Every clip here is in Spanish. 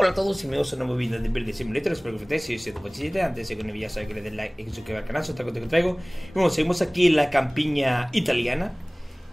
Hola a todos y bienvenidos a un nuevo vídeo de Verde Simulator, espero que os os siento positivo, antes de que no ya sabéis que le den like y que suscribáis al canal, os gusta que traigo. Bueno, seguimos aquí en la campiña italiana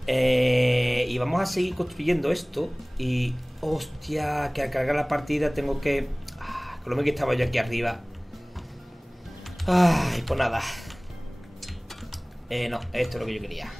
eh, y vamos a seguir construyendo esto y... Hostia, que al cargar la partida tengo que... Ah, lo que estaba yo aquí arriba. Ay, pues nada. Eh, no, esto es lo que yo quería.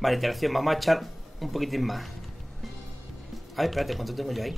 Vale, interacción, vamos a echar un poquitín más. A ver, espérate, ¿cuánto tengo yo ahí?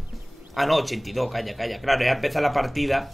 Ah, no, 82, calla, calla. Claro, ya empezado la partida.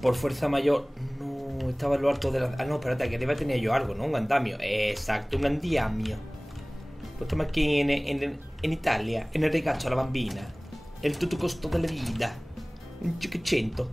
Por fuerza mayor. No, estaba en lo alto de la. Ah, no, espérate, que arriba tenía yo algo, ¿no? Un andamio. Exacto, un andamio. Pues estamos aquí en, en, en Italia, en el regacho a la bambina. El tutto costo de la vida. Un chiquicento.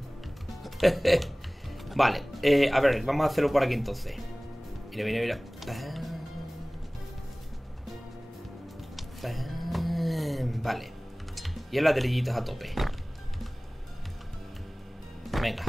vale, eh, a ver, vamos a hacerlo por aquí entonces. Mira, mira, mira. Vale. Y el ladrillitos a tope. Venga.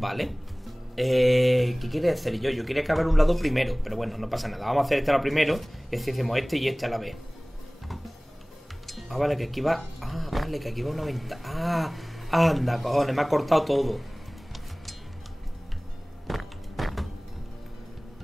Vale. Eh, ¿Qué quiere hacer yo? Yo quería acabar un lado primero, pero bueno, no pasa nada. Vamos a hacer este lado primero. Y así hacemos este y este a la vez. Ah, vale, que aquí va... Ah, vale, que aquí va una ventana. Ah, anda, cojones, me ha cortado todo.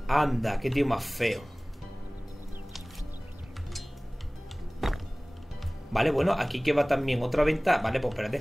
Anda, qué tío más feo. Vale, bueno, aquí que va también otra ventana. Vale, pues espérate.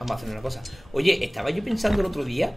Vamos a hacer una cosa. Oye, estaba yo pensando el otro día.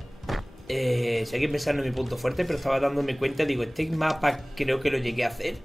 Eh, seguí pensando en mi punto fuerte, pero estaba dándome cuenta. Digo, este mapa creo que lo llegué a hacer.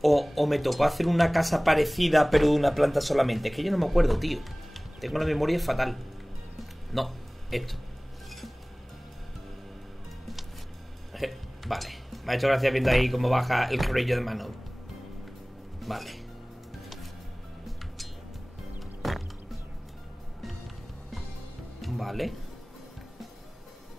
O, o me tocó hacer una casa parecida, pero de una planta solamente. Es que yo no me acuerdo, tío. Tengo la memoria fatal. No, esto. Vale. Me ha hecho gracia viendo ahí cómo baja el cabello de mano. Vale. Vale.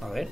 A ver.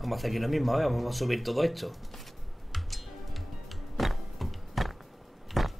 Vamos a hacer aquí lo mismo, ¿eh? Vamos a subir todo esto.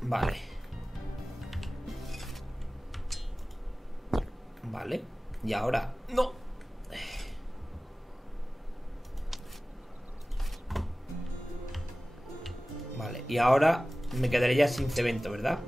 Vale. Vale. Y ahora... ¡No! Y ahora me quedaré ya sin cemento, ¿verdad?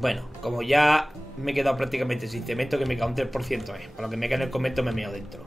Bueno, como ya me he quedado prácticamente sin cemento, que me queda un 3%, eh. Para lo que me queda en el comento me meo dentro.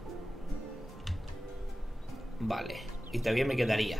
Vale, y todavía me quedaría.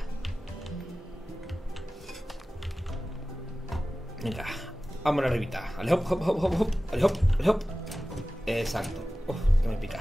Venga, vámonos arribita. Ale hop, hop, hop, hop. Ale hop, ale hop. Exacto. Uf, que me pica.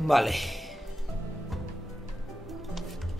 Vale.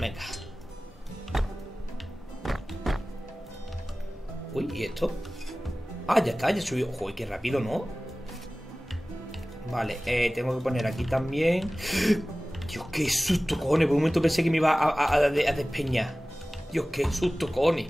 Venga. Uy, ¿y esto? Ah, ya está, ya subió. Joder, qué rápido, ¿no? Vale, eh, tengo que poner aquí también. Dios, qué susto, cojones. Por un momento pensé que me iba a, a, despeñar. Dios, qué susto, cojones.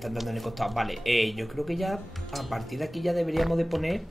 Están dando en el costado. Vale, eh, yo creo que ya a partir de aquí ya deberíamos de poner...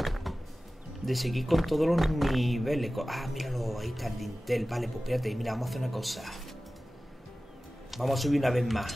De seguir con todos los niveles. Ah, míralo, ahí está el dintel. Vale, pues espérate, mira, vamos a hacer una cosa. Vamos a subir una vez más.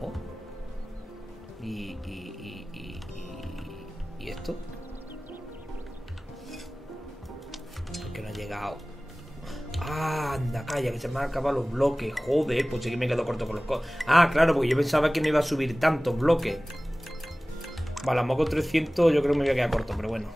Oh. Y, y, y, y, y, esto. que no ha llegado. Anda, calla, que se me han acabado los bloques. Joder, pues sí que me quedo corto con los cosas. Ah, claro, porque yo pensaba que no iba a subir tantos bloques. Vale, a moco 300 yo creo que me voy a quedar corto, pero bueno.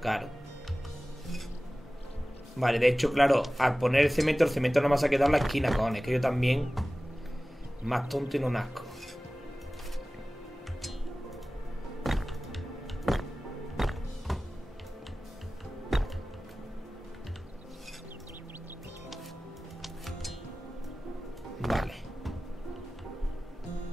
Claro. Vale, de hecho, claro, al poner el cemento, el cemento no me ha quedado en la esquina, cojones. Que yo también... Más tonto y no asco.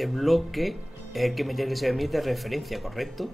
Este bloque es el que me tiene que servir de referencia, ¿correcto?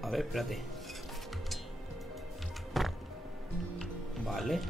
A ver, espérate. Vale.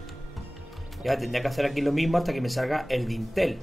Ya tendría que hacer aquí lo mismo hasta que me salga el dintel.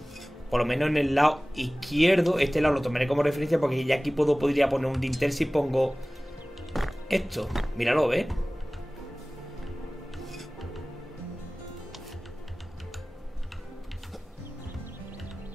Por lo menos en el lado izquierdo. Este lado lo tomaré como referencia porque ya aquí puedo, podría poner un dintel si pongo esto. Míralo, ¿ves?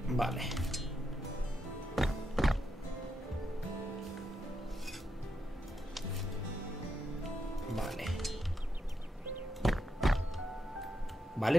Vale.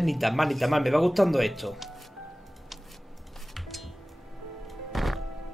Ni tan mal, ni tan mal. Me va gustando esto.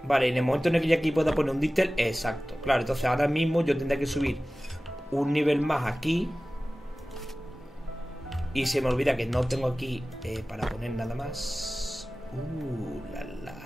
Vale, en el momento en el que ya aquí pueda poner un detail, exacto. Claro, entonces ahora mismo yo tendré que subir un nivel más aquí. Y se me olvida que no tengo aquí eh, para poner nada más. Uh, la la.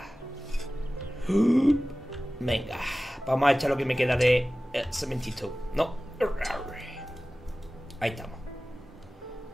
Venga, vamos a echar lo que me queda de eh, cementito. No. Ahí estamos.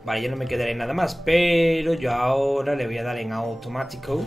Vale, ya no me quedaré nada más. Pero yo ahora le voy a dar en automático.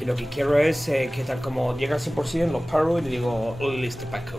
Y lo que quiero es eh, que tal como llega al 100% lo paro y le digo, listo Paco.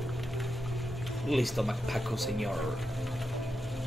Listo Paco, señor.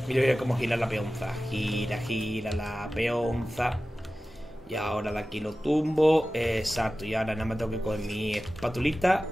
Mira, mira cómo gira la peonza. Gira, gira la peonza. Y ahora de aquí lo tumbo. Exacto. Y ahora nada más tengo que coger mi espatulita.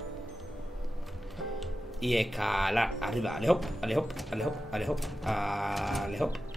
Y escalar. Arriba. Alejop, alejop, alejop, alejop, alejop.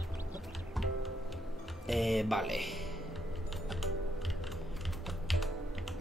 Eh, vale.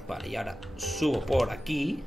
Vale, y ahora subo por aquí.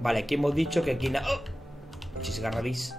Vale, aquí hemos dicho que aquí... ¡Oh! rabis.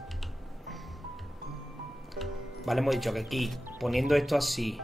Vale, hemos dicho que aquí, poniendo esto así...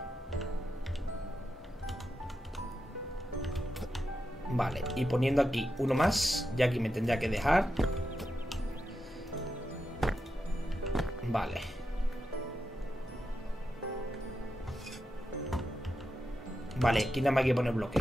Vale, y poniendo aquí uno más, ya aquí me tendría que dejar. Vale. Vale, aquí nada más hay que poner bloque.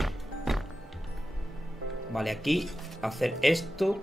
Vale, aquí hacer esto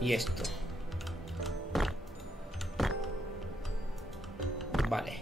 y esto. Vale.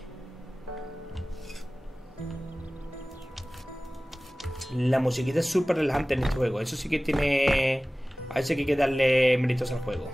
La musiquita es súper relajante en este juego. Eso sí que tiene... A eso sí que hay que darle méritos al juego.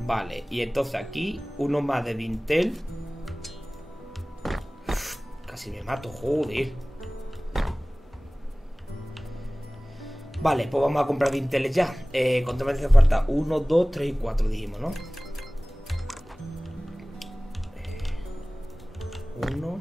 Vale, y entonces aquí uno más de Dintel. casi me mato, joder. Vale, pues vamos a comprar dinteles ya. Eh, ¿Cuánto me hace falta? 1, 2, 3 y 4 dijimos, ¿no? 1,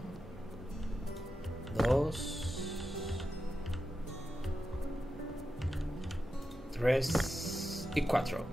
2, 3 y 4.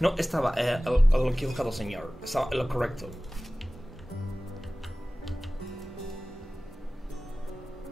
No, estaba eh, el, el equivocado, señor. Estaba lo correcto.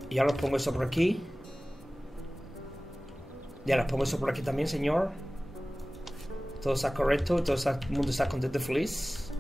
Y ahora pongo eso por aquí. Ya las pongo eso por aquí también, señor. Todo está correcto, todo el mundo está contento feliz.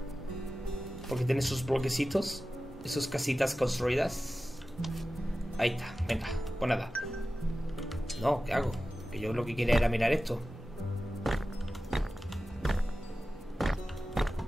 Porque tiene sus bloquecitos y sus casitas construidas. Ahí está, venga, pues nada. No, ¿qué hago? Que yo lo que quería era mirar esto.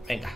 Venga.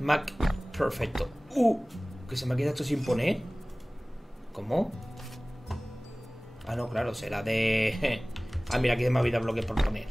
Mac, perfecto. Uh, que se me ha quedado esto sin poner. ¿Cómo? Ah, no, claro, será de... ah, mira, aquí me ha habido bloques por poner.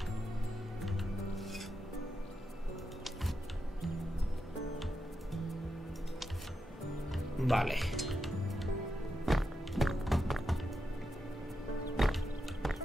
Vale.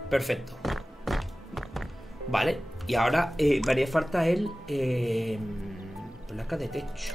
Perfecto. Vale. Y ahora eh, haría falta el... Eh, placa de techo.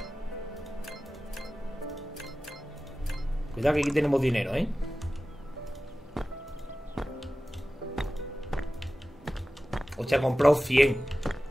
Cuidado que aquí tenemos dinero, ¿eh? Hostia, he comprado 100.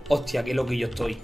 Hostia, qué loco yo estoy.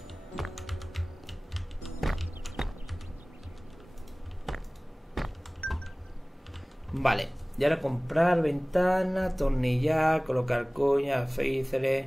Vale. Y ahora comprar ventana, tornillar, colocar coñas, faceres.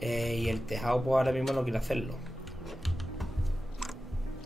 Eh, y el tejado, pues ahora mismo no quiero hacerlo.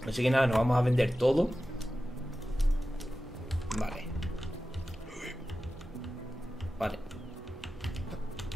Así que nada, nos vamos a vender todo.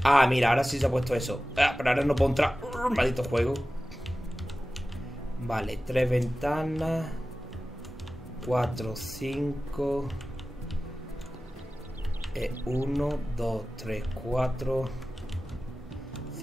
Ah, mira, ahora sí se ha puesto eso. Ah, pero ahora no puedo entrar. Maldito juego. Vale, tres ventanas. Cuatro, cinco. Eh, uno, dos, tres, cuatro.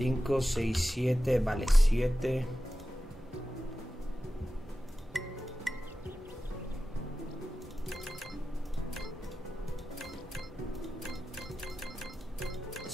5, 6, 7, vale,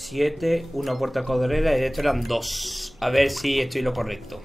7. Siete, una puerta codorera y de esto eran dos. A ver si estoy lo correcto.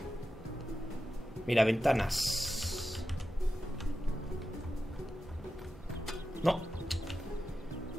Mira, ventanas. No.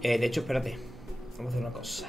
Eh, de hecho, espérate. Vamos a hacer una cosa.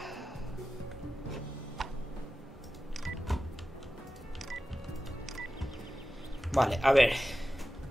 Vale, a ver.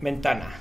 Ventana.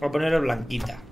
Voy a ponerlo blanquita.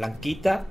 Blanquita.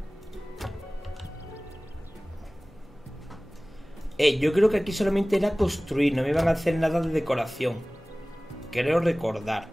Eh, yo creo que aquí solamente era construir, no me iban a hacer nada de decoración. Creo recordar.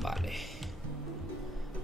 Vale.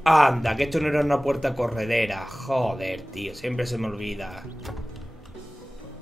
Anda, que esto no era una puerta corredera. Joder, tío, siempre se me olvida.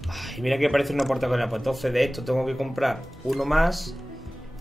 Ay, mira que parece una puerta corredera. Pues entonces de esto tengo que comprar uno más.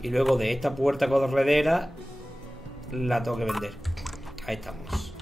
Y luego de esta puerta corredera la tengo que vender. Ahí estamos.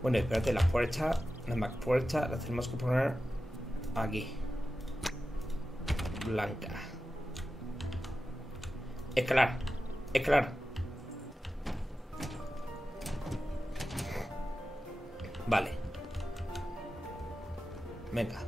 Bueno, espérate, las puertas, las más puertas las tenemos que poner aquí. Blanca. Escalar. Escalar. Vale. Venga.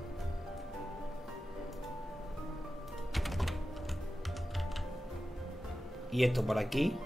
Y esto por aquí.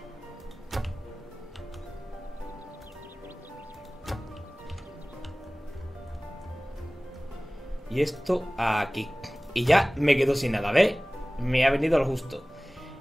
Y esto aquí. Y ya me quedo sin nada, ¿ves? Me ha venido lo justo.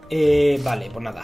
Eh, vale, pues nada.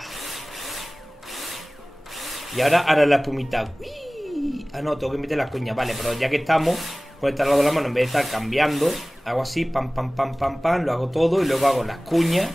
Y ahora, ahora la espumita. ¡Uy! Ah, no, tengo que meter las cuñas. Vale, pero ya que estamos con este lado de la mano, en vez de estar cambiando, hago así, pam, pam, pam, pam, pam, lo hago todo y luego hago las cuñas.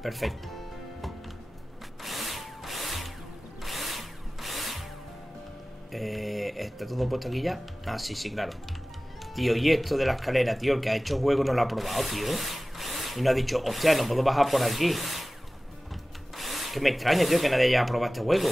Perfecto. Eh, ¿Está todo puesto aquí ya? Ah, sí, sí, claro. Tío, y esto de la escalera, tío, el que ha hecho juego no lo ha probado, tío. Y no ha dicho, hostia, no puedo bajar por aquí. Que me extraña, tío, que nadie haya probado este juego.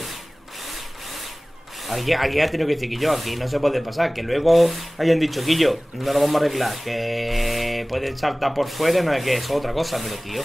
Alguien, alguien ha tenido que decir que yo aquí no se puede pasar. Que luego hayan dicho, Quillo, no lo vamos a arreglar. Que pueden saltar por fuera, no es que es otra cosa, pero tío.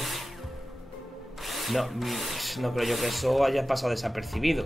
No, mm, no creo yo que eso haya pasado desapercibido.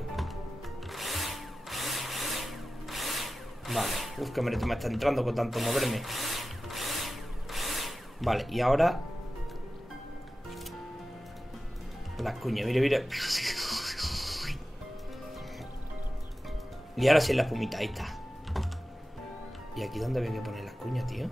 Vale. Uf, que me está entrando con tanto moverme. Vale, y ahora... Las cuñas, mire, mire. Y ahora sí la espumita, ahí está. ¿Y aquí dónde había que poner las cuñas, tío?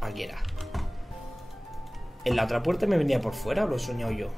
Aquí era. ¿En la otra puerta me venía por fuera o lo he soñado yo?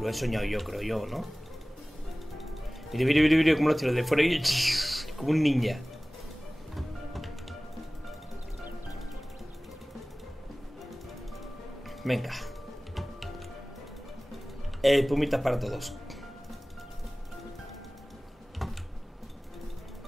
Lo he soñado yo, creo yo, ¿no? Mire, mire, mire, mire cómo lo tiro de fuera y... Como un ninja. Venga. Eh, pumitas para todos.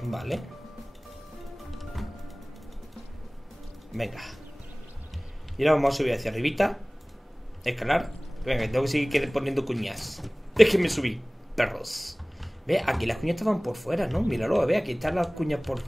Vale. Venga. Y ahora vamos a subir hacia arribita. Escalar. Venga, tengo que seguir poniendo cuñas. Déjenme subir, perros. Aquí las cuñas estaban por fuera, ¿no? Míralo, ve, aquí están las cuñas por...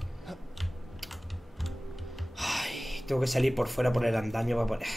Ay, tengo que salir por fuera por el andaño para poner...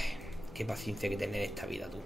Qué paciencia que tener en esta vida, tú.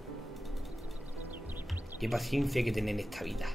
Qué paciencia que tener en esta vida.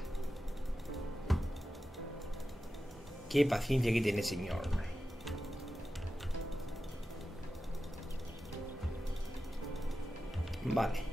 Qué paciencia que tiene, señor. Vale.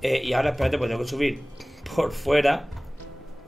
Eh, y ahora, espérate, pues tengo que subir por fuera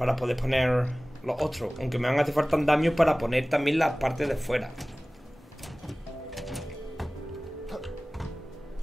para poder poner los otros. Aunque me van a hacer falta andamios para poner también las partes de fuera.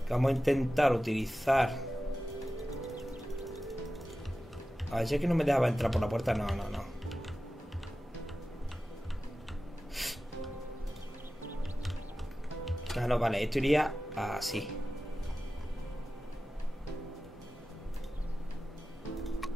Vamos a intentar utilizar... A ver si es que no me dejaba entrar por la puerta. No, no, no. Ah, no, vale. Esto iría así.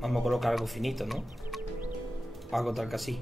Vamos a colocar algo finito, ¿no? Algo tal que así.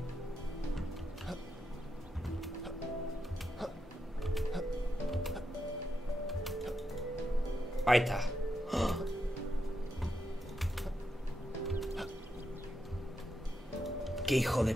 Ahí está. qué hijo de...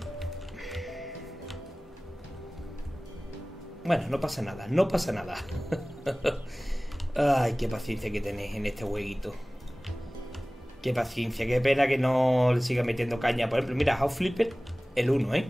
Bueno, no pasa nada, no pasa nada. Ay, qué paciencia que tenéis en este jueguito. Qué paciencia, qué pena que no le siga metiendo caña. Por ejemplo, mira, House Flipper, el 1, ¿eh?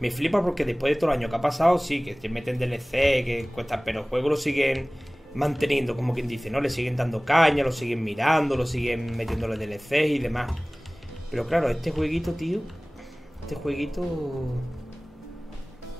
Me flipa porque después de todo el año que ha pasado, sí, que se meten DLC, que cuesta, pero el juego lo siguen manteniendo, como quien dice, ¿no? Le siguen dando caña, lo siguen mirando, lo siguen metiéndole DLC y demás. Pero claro, este jueguito, tío, este jueguito...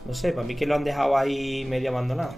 No sé, para mí que lo han dejado ahí medio abandonado.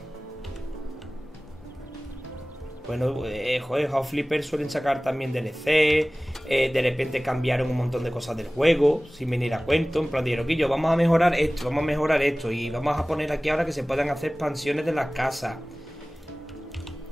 Bueno, eh, joder, House Flipper suelen sacar también DLC. Eh, de repente cambiaron un montón de cosas del juego, sin venir a cuento. En plan, dijeron, yo vamos a mejorar esto, vamos a mejorar esto. Y vamos a poner aquí ahora que se puedan hacer expansiones de las casas.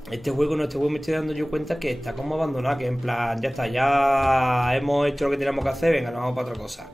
Este juego, no, este juego me estoy dando yo cuenta que está como abandonado. Que en plan, ya está, ya hemos hecho lo que teníamos que hacer, venga, nos vamos para otra cosa.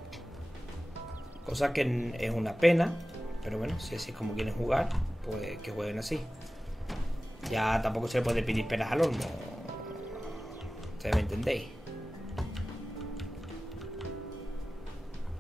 Cosa que es una pena. Pero bueno, si así es como quieren jugar, pues que jueguen así. Ya tampoco se le puede pedir peras al horno. Ustedes me entendéis.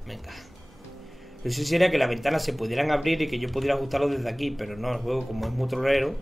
Venga. Lo si sería que las ventanas se pudieran abrir y que yo pudiera ajustarlo desde aquí, pero no, el juego como es muy trolero.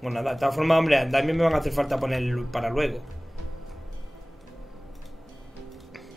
Bueno, nada, de todas formas, hombre, también me van a hacer falta poner para luego.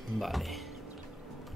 Vale.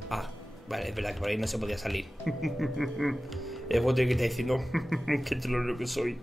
Ah, vale, es verdad que por ahí no se podía salir. El juego que está diciendo que trolero que soy.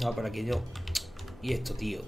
No, para que yo. Y esto, tío.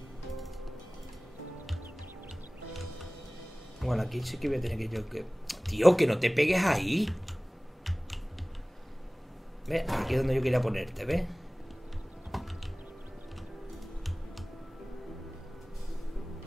Bueno, aquí sí que voy a tener que yo que. Tío, que no te pegues ahí. ¿Ves? Aquí es donde yo quería ponerte, ¿ves?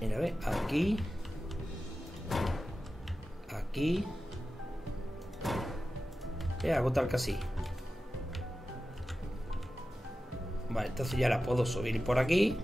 Mira, ¿ves? Aquí. Aquí. ¿Ves? Hago tal que así. Vale, entonces ya la puedo subir por aquí.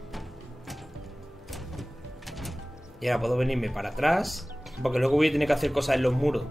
Y ahora puedo venirme para atrás. Porque luego voy a tener que hacer cosas en los muros.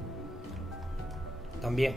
También.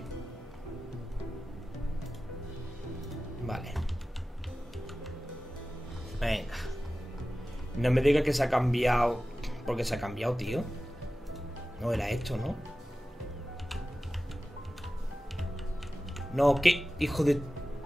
Vale. Venga. No me diga que se ha cambiado. Porque se ha cambiado, tío. No era esto, ¿no? No, qué hijo de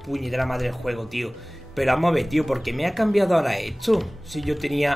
puñetera madre el juego, tío. Pero vamos a ver, tío, ¿por qué me ha cambiado ahora esto? Si yo tenía...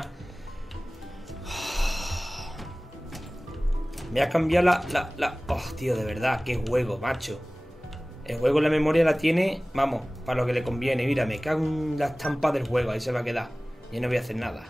Me ha cambiado la, la. Oh, tío, de verdad, qué juego, macho. El juego la memoria la tiene, vamos, para lo que le conviene. Mira, me cago en la estampa del juego, ahí se va a quedar. Y no voy a hacer nada.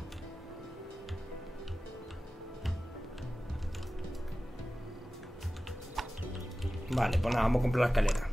Vale, pues nada, vamos a comprar la escalera.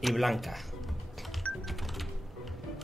Y blanca.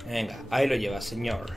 Venga, ahí lo lleva, señor.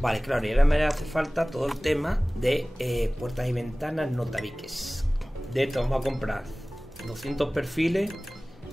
Vale, claro, y ahora me hace falta todo el tema de eh, puertas y ventanas no tabiques. De esto vamos a comprar 200 perfiles.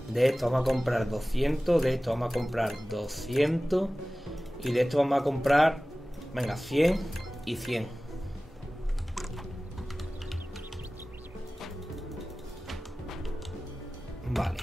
De esto vamos a comprar 200. De esto vamos a comprar 200. Y de esto vamos a comprar, venga, 100 y 100. Vale.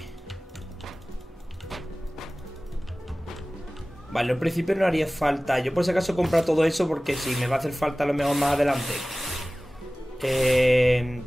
Vale, al principio no haría falta. Yo por si acaso he comprado todo eso porque si me va a hacer falta a lo mejor más adelante.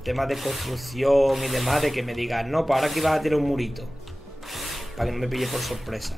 Temas de construcción y demás, de que me digan, no, pues ahora aquí vas a tirar un murito. Para que no me pille por sorpresa.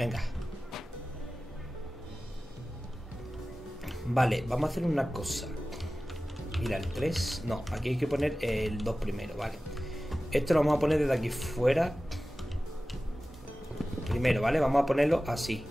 Venga. Vale, vamos a hacer una cosa. Mira, el 3. No, aquí hay que poner el 2 primero, vale. Esto lo vamos a poner desde aquí fuera. Primero, ¿vale? Vamos a ponerlo así.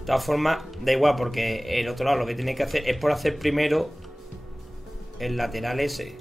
De todas formas, da igual, porque el otro lado lo que tiene que hacer es por hacer primero el lateral ese.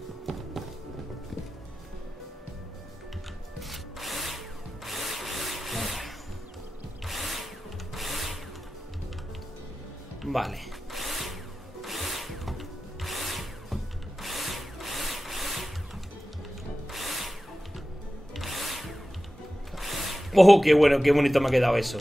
¡Oh, qué bueno, qué bonito me ha quedado eso!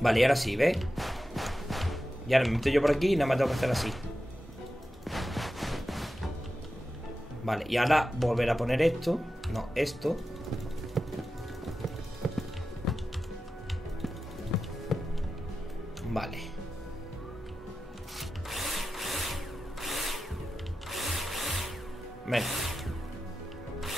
Vale, y ahora sí, ¿ves? Y ahora me meto yo por aquí y nada más tengo que hacer así. Vale, y ahora volver a poner esto. No, esto.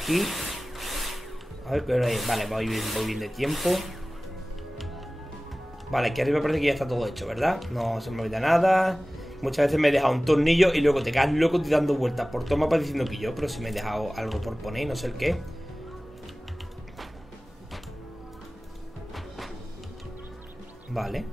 Aquí. A ver, vale, voy bien, voy bien de tiempo. Vale, aquí arriba parece que ya está todo hecho, ¿verdad? No se me olvida nada. Muchas veces me he dejado un tornillo y luego te quedas loco dando vueltas por todo mapa diciendo que yo, pero si me he dejado algo por poner, no sé el qué. Vale.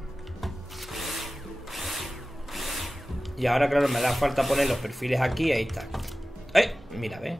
Y ahora, claro, me da falta poner los perfiles aquí, ahí está. ¡Eh! Mira, ve.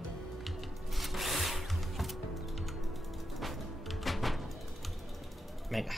Venga.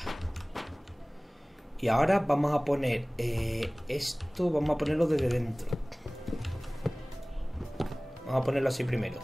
Y ahora vamos a poner eh, esto, vamos a ponerlo desde dentro. Vamos a ponerlo así primero.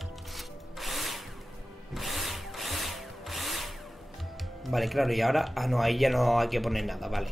Vale, claro, y ahora... Ah, no, ahí ya no hay que poner nada, vale.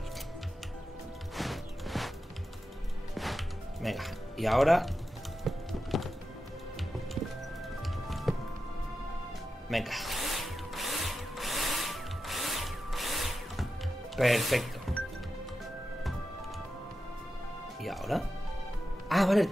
Venga, y ahora...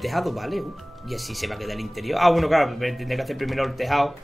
tejado, vale. Uh, y así se va a quedar el interior. Ah, bueno, claro, tendré que hacer primero el tejado.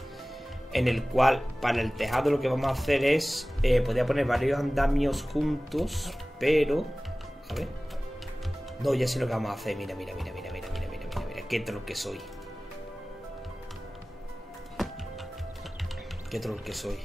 En el cual, para el tejado, lo que vamos a hacer es. Eh, podría poner varios andamios juntos, pero. A ver. No, ya sé lo que vamos a hacer. Mira, mira, mira, mira, mira, mira, mira, mira, mira. Qué troll que soy. Qué troll que soy.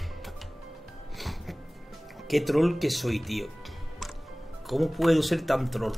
Qué troll que soy, tío. ¿Cómo puedo ser tan troll?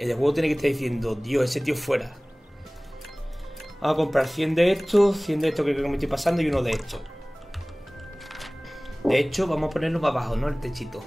El juego tiene que estar diciendo, Dios, ese tío fuera. Vamos a comprar 100 de estos, 100 de estos que me estoy pasando y uno de estos. De hecho, vamos a ponerlo más abajo, ¿no? El techito.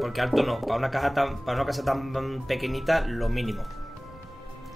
Porque alto no. Para una, caja tan, para una casa tan pequeñita, lo mínimo.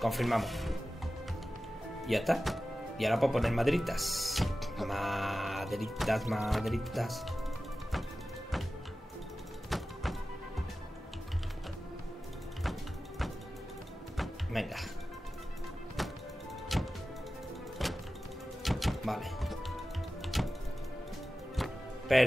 Confirmamos. Ya está. Y ahora puedo poner maderitas. Maderitas, maderitas.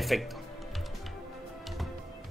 Perfecto.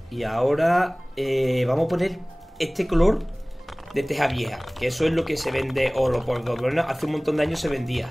Y ahora eh, vamos a poner este color de teja vieja. Que eso es lo que se vende, o lo por bueno, hace un montón de años se vendía.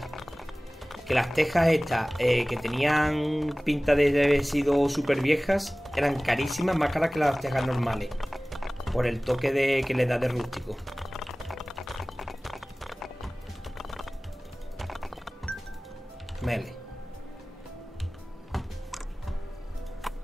Que las tejas estas, eh, que tenían pinta de haber sido súper viejas, eran carísimas, más caras que las tejas normales. Por el toque de que le da de rústico.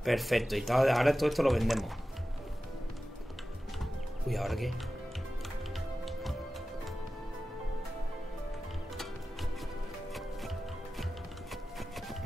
Perfecto, y ahora todo esto lo vendemos. Uy, ¿ahora qué?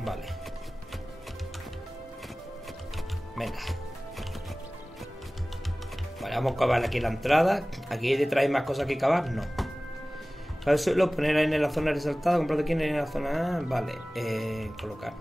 Vale. Venga. Vale, vamos a cavar aquí la entrada. Aquí detrás hay más cosas que cavar, no. Eso lo poner en la zona resaltada, comprar aquí en la zona. Vale, eh, colocar.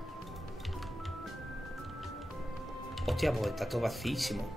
Hostia, pues está todo vacísimo.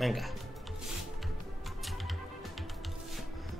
Venga.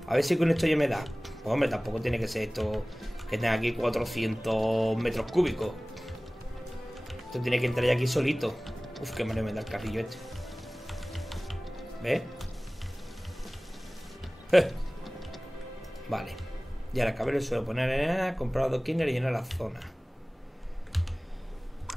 A ver si con esto ya me da. Pues hombre, tampoco tiene que ser esto que tenga aquí 400 metros cúbicos. Esto tiene que entrar ya aquí solito. Uf, qué manera me da el carrillo este. ¿Ves? Vale. Y ahora cabrero suelo poner en comprar adoquines y llenar la zona.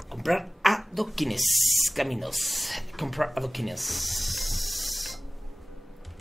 Comprar adoquines. Caminos. Comprar adoquines.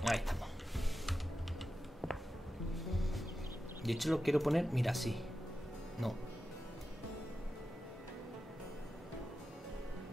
Ahí estamos. De hecho lo quiero poner, mira, así. No.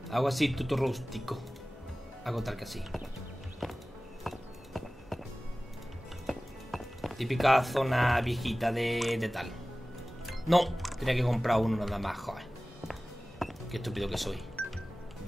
Hago así, tuto rústico. Hago tal que así. Típica zona viejita de, tal. No, tenía que comprar uno nada más, joder. Qué estúpido que soy.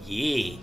Yeah,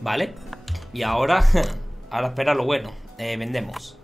Vale. Y ahora, ahora espera lo bueno. eh, vendemos.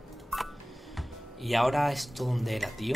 Y ahora esto dónde era, tío.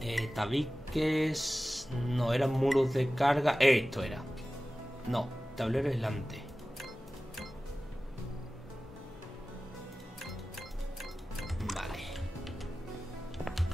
Eh, tabiques. No, eran muros de carga. Esto era. No, tablero aislante.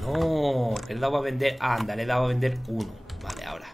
No, le he dado a vender. anda, le he dado a vender uno. Vale, ahora.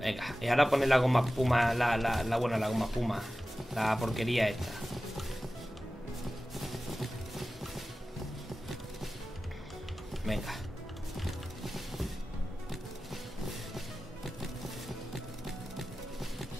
Venga, y ahora poner la goma puma, la, la, la buena, la goma puma. La porquería esta. Venga.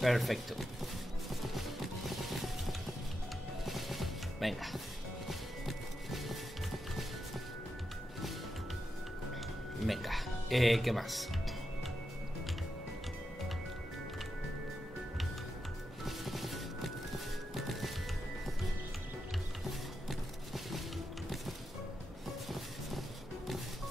Perfecto. Venga. Eh, ¿Qué más?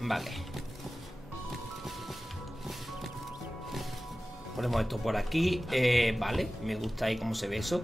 Vale. Ponemos esto por aquí. Eh, vale, me gusta ahí cómo se ve eso.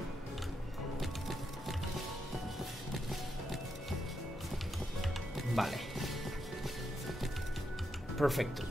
Perfecto.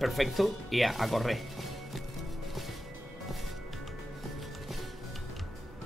Perfecto. Y a, correr.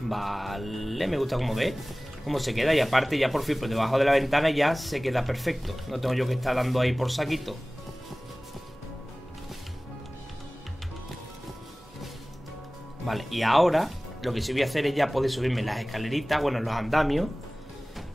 Vale, me gusta cómo ve Cómo se queda y aparte ya por fin por debajo de la ventana ya se queda perfecto No tengo yo que estar dando ahí por saquito Vale, y ahora lo que sí voy a hacer es ya poder subirme las escaleritas, bueno, los andamios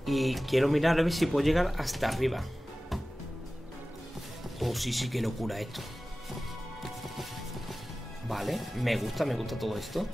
Y quiero mirar a ver si puedo llegar hasta arriba Oh, sí, sí, qué locura esto Vale, me gusta, me gusta todo esto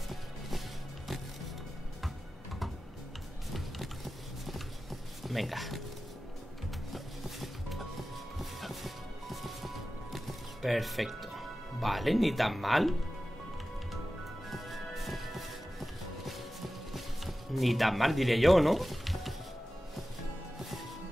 Venga. Perfecto. Vale, ni tan mal. Ni tan mal, diré yo, ¿no?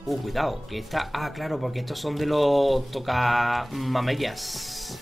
Uh, cuidado, que esta... Ah, claro, porque estos son de los toca mamellas.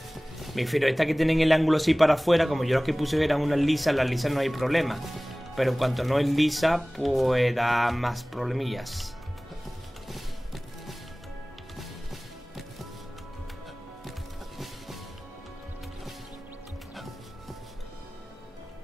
Me refiero, esta que tienen el ángulo así para afuera, como yo los que puse eran unas lisas, las lisas no hay problema. Pero en cuanto no es lisa, pues da más problemillas.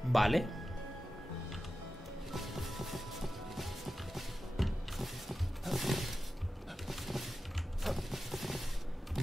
Vale.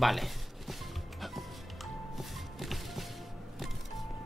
Vale.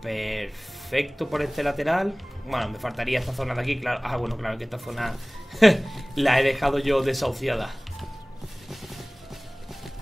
Perfecto por este lateral. Bueno, me faltaría esta zona de aquí. Ah, bueno, claro que esta zona la he dejado yo desahuciada.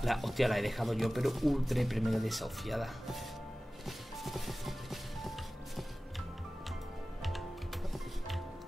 La, hostia, la he dejado yo, pero ultra primero desahuciada.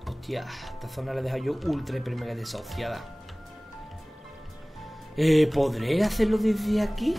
Hostia, esta zona la he dejado yo ultra primera desahuciada. Eh, ¿Podré hacerlo desde aquí?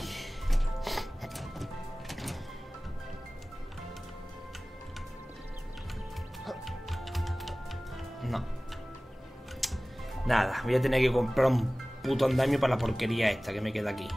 Nada, voy a tener que comprar un puto andamio para la porquería esta que me queda aquí.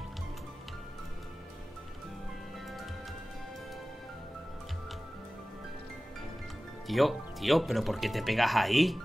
Tío, tío, pero ¿por qué te pegas ahí?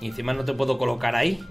Y encima no te puedo colocar ahí.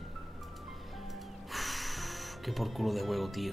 Qué por culo de huevo, tío.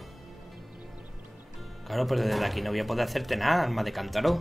Claro, pero desde aquí no voy a poder hacerte nada, alma de cántaro.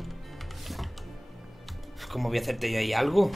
¿Cómo voy a hacerte yo ahí algo?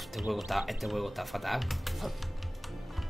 Este juego está, este juego está fatal.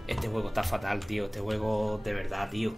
Este juego está fatal, tío. Este juego, de verdad, tío.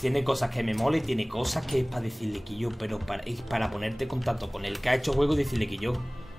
Tiene cosas que me mole, tiene cosas que es para decirle que yo, pero es para ponerte en contacto con el que ha hecho juego y decirle que yo.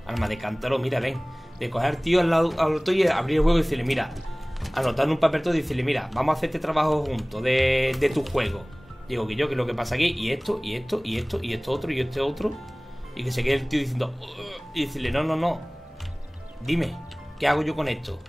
Alma de cántaro, mira, ven. De coger tío al lado al tuyo y abrir el juego y decirle, mira, anotar un papel todo y decirle, mira, vamos a hacer este trabajo juntos de, tu juego. Digo que yo, que lo que pasa aquí, y esto, y esto, y esto, y esto otro, y este otro. Y que se quede el tío diciendo, y decirle, no, no, no, Dime, ¿qué hago yo con esto?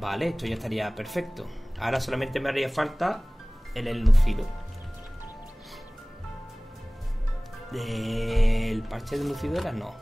Vale, esto ya estaría perfecto. Ahora solamente me haría falta el enlucido. ¿El parche de lucido era? No.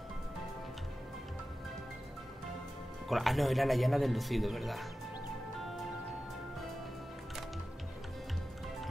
Ah, no, era la llana del lucido, ¿verdad?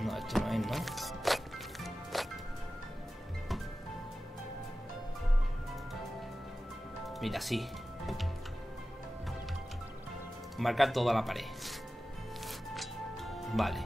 No, esto no es, ¿no? Mira, así. Marcar toda la pared. Vale.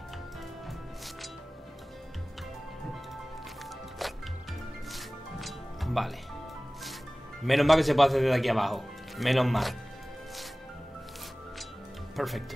Vale. Menos mal que se puede hacer desde aquí abajo. Menos mal. Perfecto.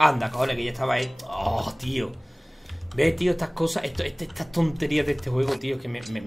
Anda, cojones, que ya estaba ahí. Oh, tío. ¿Ves, tío? Estas cosas, esto, este, estas tonterías de este juego, tío, que me, me...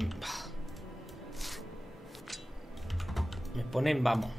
Me ponen, vamos.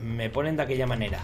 Me ponen de aquella manera.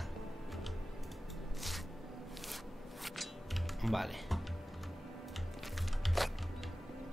Vale.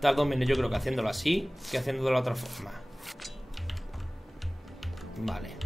Tardo menos yo creo que haciéndolo así que haciéndolo de la otra forma. Vale.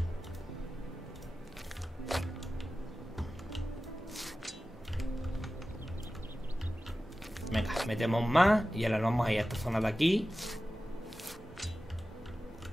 Venga, metemos más y ahora nos vamos a ir a esta zona de aquí.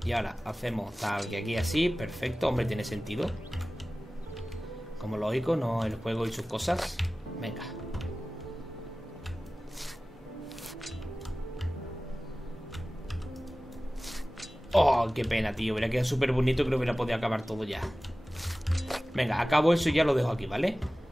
Y ahora hacemos tal que aquí así, perfecto, hombre, tiene sentido. Como lógico, no el juego y sus cosas. Venga. Oh, qué pena, tío. Hubiera quedado súper bonito, creo que hubiera podido acabar todo ya. Venga, acabo eso y ya lo dejo aquí, ¿vale? Vale,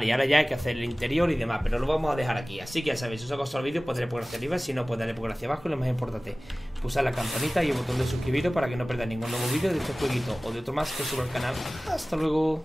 y ahora ya hay que hacer el interior y demás Pero lo vamos a dejar aquí. Así que ya sabéis, si os ha gustado el vídeo, podré poner hacia arriba Si no, pues darle por hacia abajo Y lo más importante, pulsar la campanita y el botón de suscribiros Para que no perdáis ningún nuevo vídeo de este jueguito O de otro más que suba al canal. Hasta luego.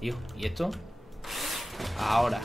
Tío, ¿y esto? Ahora.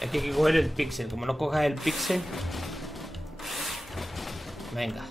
Es que hay que coger el pixel Como no cojas el pixel Venga.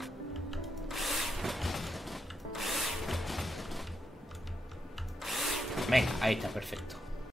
Venga, ahí está, perfecto.